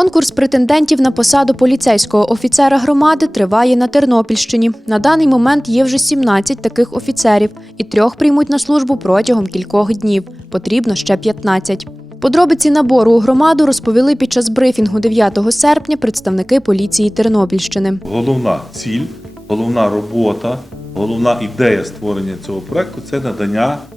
Конкурс претендентів на посаду поліцейського офіцера громади триває на Тернопільщині. На даний момент є вже 17 таких офіцерів, і трьох приймуть на службу протягом кількох днів. Потрібно ще 15. Подробиці набору у громаду розповіли під час брифінгу 9 серпня представники поліції Тернопільщини. Головна ціль, головна робота, головна ідея створення цього проекту це надання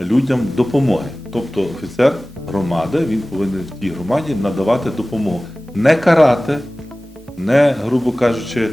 людям допомоги. Тобто офіцер громади він повинен в тій громаді надавати допомогу, не карати, не, грубо кажучи,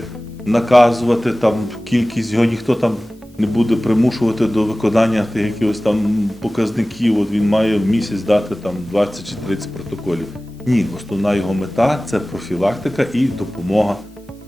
наказувати там кількість його ніхто там не буде примушувати до виконання тих якихось там показників. От він має в місяць дати там 20 чи 30 протоколів. Ні, основна його мета це профілактика і допомога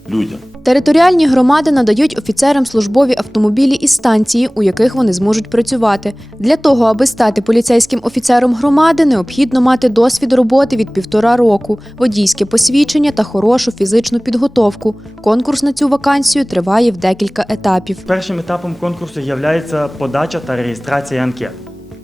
людям. Територіальні громади надають офіцерам службові автомобілі і станції, у яких вони зможуть працювати. Для того, аби стати поліцейським офіцером громади, необхідно мати досвід роботи від півтора року, водійське посвідчення та хорошу фізичну підготовку. Конкурс на цю вакансію триває в декілька етапів. Першим етапом конкурсу є подача та реєстрація анкет.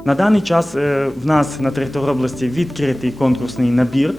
На даний час е, в нас на території області відкритий конкурсний набір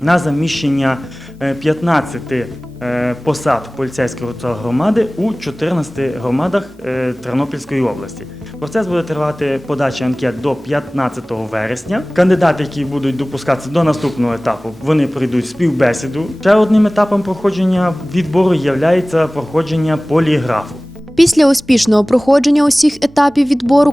на заміщення 15 е, посад поліцейського громади у 14 громадах е, Тернопільської області. Процес буде тривати подача анкет до 15 вересня. Кандидати, які будуть допускатися до наступного етапу, вони пройдуть співбесіду. Ще одним етапом проходження відбору є проходження поліграфу. Після успішного проходження усіх етапів відбору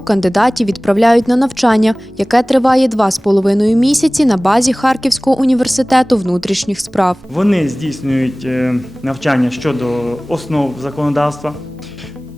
кандидатів відправляють на навчання, яке триває два з половиною місяці на базі Харківського університету внутрішніх справ. Вони здійснюють е, навчання щодо основ законодавства,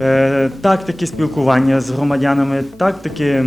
е, тактики спілкування з громадянами, тактики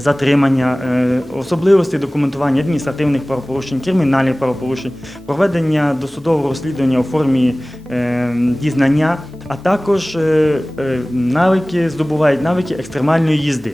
затримання, е, особливості документування адміністративних правопорушень, кримінальних правопорушень, проведення досудового розслідування у формі е, дізнання, а також е, навики здобувають навики екстремальної їзди.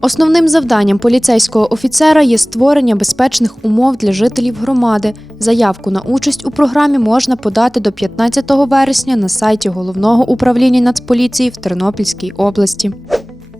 Основним завданням поліцейського офіцера є створення безпечних умов для жителів громади. Заявку на участь у програмі можна подати до 15 вересня на сайті головного управління Нацполіції в Тернопільській області.